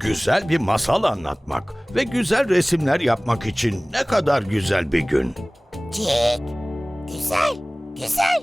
Güzel bir masal anlatmak ve güzel resimler yapmak için ne kadar güzel bir gün. Cik. Güzel. Güzel.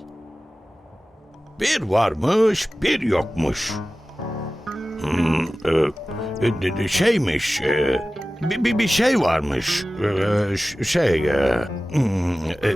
Bir varmış, bir yokmuş. Hmm, e, e, şeymiş, e, bir, bir, bir şey varmış. E, ş- şey, e, hmm, e,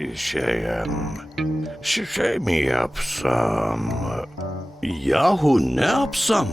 e, e, şey, şey mi yapsam? Yahu ne yapsam?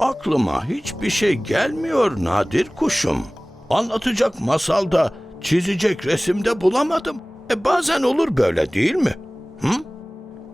Aklıma hiçbir şey gelmiyor nadir kuşum. Anlatacak masalda, çizecek resimde bulamadım. E bazen olur böyle değil mi? Hı?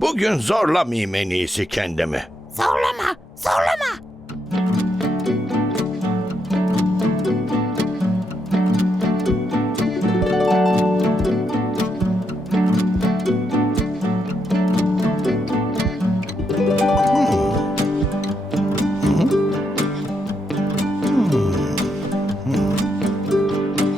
Bugün zorlamayayım en iyisi kendimi. Zorlama. Zorlama.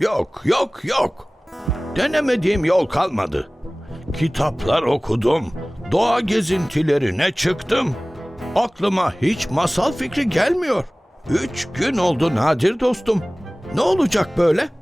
Yok, yok, yok. Denemediğim yol kalmadı. Kitaplar okudum, doğa gezintilerine çıktım. Aklıma hiç masal fikri gelmiyor. Üç gün oldu Nadir dostum. Ne olacak böyle?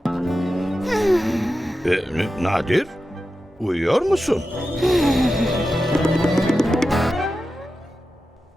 E, N- Nadir, uyuyor musun?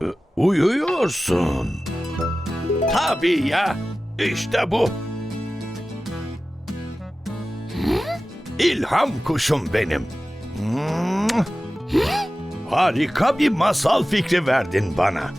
E, Uyuyorsun. Tabii ya, işte bu. İlham kuşum benim. Harika bir masal fikri verdin bana.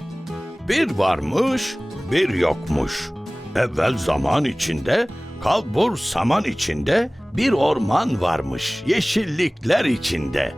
Bir varmış, bir yokmuş. Evvel zaman içinde, kalbur saman içinde bir orman varmış, yeşillikler içinde.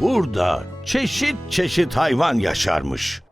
Burada çeşit çeşit hayvan yaşarmış.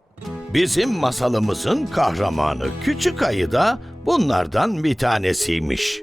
Bizim masalımızın kahramanı Küçük Ayı da bunlardan bir tanesiymiş.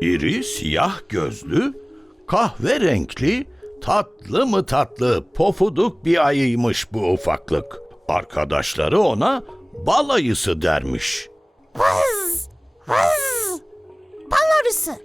İri siyah gözlü, kahverenkli, tatlı mı tatlı pofuduk bir ayıymış bu ufaklık. Arkadaşları ona bal ayısı dermiş. Vız. Vız. Bal arısı.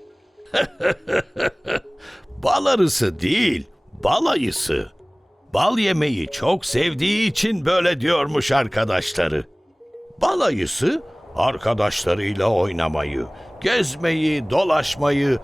Bal arısı değil, bal ayısı. Bal yemeyi çok sevdiği için böyle diyormuş arkadaşları. Bal ayısı arkadaşlarıyla oynamayı, gezmeyi, dolaşmayı,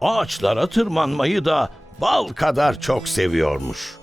ağaçlara tırmanmayı da bal kadar çok seviyormuş.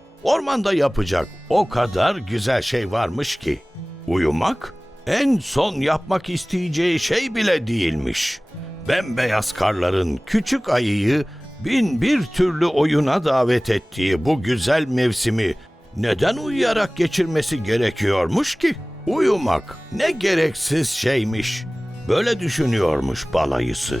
Ormanda yapacak o kadar güzel şey varmış ki uyumak en son yapmak isteyeceği şey bile değilmiş. Bembeyaz karların küçük ayıyı bin bir türlü oyuna davet ettiği bu güzel mevsimi neden uyuyarak geçirmesi gerekiyormuş ki? Uyumak ne gereksiz şeymiş. Böyle düşünüyormuş balayısı.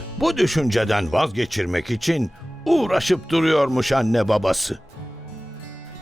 Bu düşünceden vazgeçirmek için uğraşıp duruyormuş anne babası.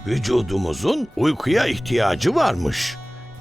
Vücudumuzun uykuya ihtiyacı varmış.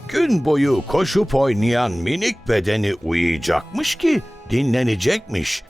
Gün boyu koşup oynayan minik bedeni uyuyacakmış ki dinlenecekmiş.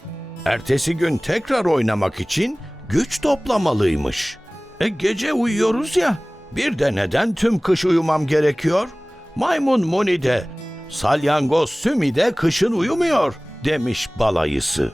Ertesi gün tekrar oynamak için güç toplamalıymış. E gece uyuyoruz ya. Bir de neden tüm kış uyumam gerekiyor? Maymun Muni de, salyangoz Sümi de kışın uyumuyor demiş balayısı.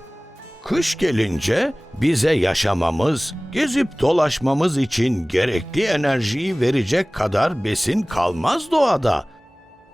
Kış gelince bize yaşamamız, gezip dolaşmamız için gerekli enerjiyi verecek kadar besin kalmaz doğada,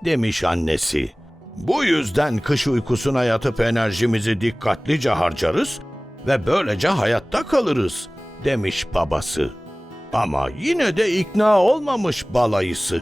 demiş annesi. Bu yüzden kış uykusuna yatıp enerjimizi dikkatlice harcarız ve böylece hayatta kalırız, demiş babası. Ama yine de ikna olmamış balayısı.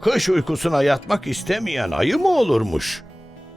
Kış uykusuna yatmak istemeyen ayı mı olurmuş?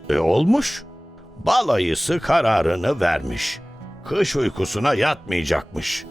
E olmuş. Bal ayısı kararını vermiş. Kış uykusuna yatmayacakmış.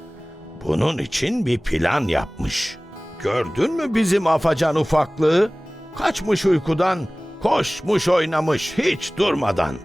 Bunun için bir plan yapmış. Gördün mü bizim afacan ufaklığı? Kaçmış uykudan, koşmuş oynamış hiç durmadan.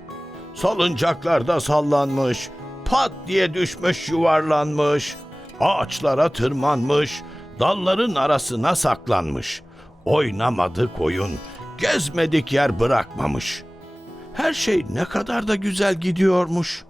Salıncaklarda sallanmış, pat diye düşmüş yuvarlanmış, ağaçlara tırmanmış, dalların arasına saklanmış. Oynamadık oyun, gezmedik yer bırakmamış. Her şey ne kadar da güzel gidiyormuş.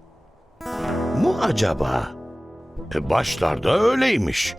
Mu acaba? E başlarda öyleymiş.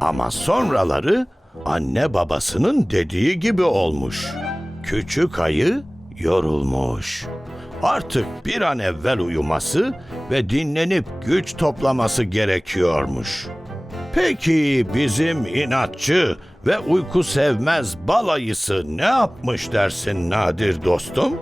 Ama sonraları anne babasının dediği gibi olmuş. Küçük ayı yorulmuş. Artık bir an evvel uyuması ve dinlenip güç toplaması gerekiyormuş. Peki bizim inatçı ve uyku sevmez balayısı ne yapmış dersin Nadir dostum?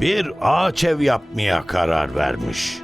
Bir ağaç ev yapmaya karar vermiş.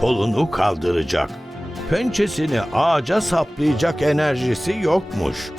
Kolunu kaldıracak, pençesini ağaca saplayacak enerjisi yokmuş.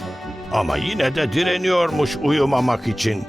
Ama yine de direniyormuş uyumamak için.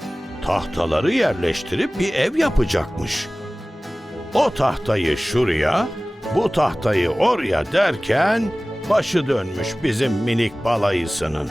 Tahtaları yerleştirip bir ev yapacakmış. O tahtayı şuraya, bu tahtayı oraya derken başı dönmüş bizim minik balayısının.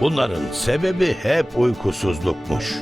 Bunların sebebi hep uykusuzlukmuş.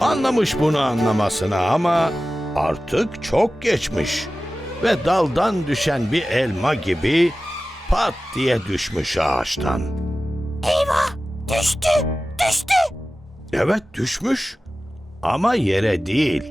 Anlamış bunu anlamasına ama artık çok geçmiş ve daldan düşen bir elma gibi pat diye düşmüş ağaçtan. Eyvah! Düştü! Düştü! Evet düşmüş ama yere değil.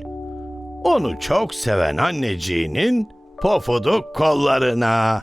Onu çok seven anneciğinin pofuduk kollarına.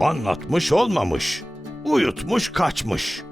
Anlatmış olmamış. Uyutmuş kaçmış.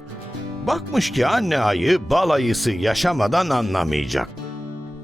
Bakmış ki anne ayı balayısı yaşamadan anlamayacak.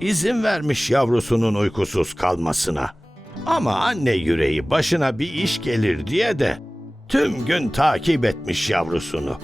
İzin vermiş yavrusunun uykusuz kalmasına. Ama anne yüreği başına bir iş gelir diye de tüm gün takip etmiş yavrusunu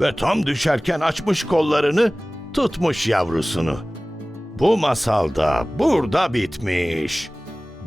ve tam düşerken açmış kollarını tutmuş yavrusunu. Bu masalda burada bitmiş.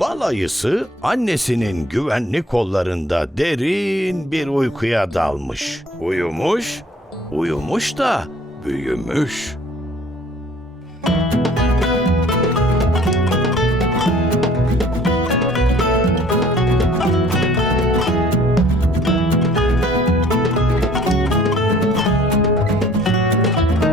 Balayısı annesinin güvenli kollarında derin bir uykuya dalmış. Uyumuş, uyumuş da büyümüş.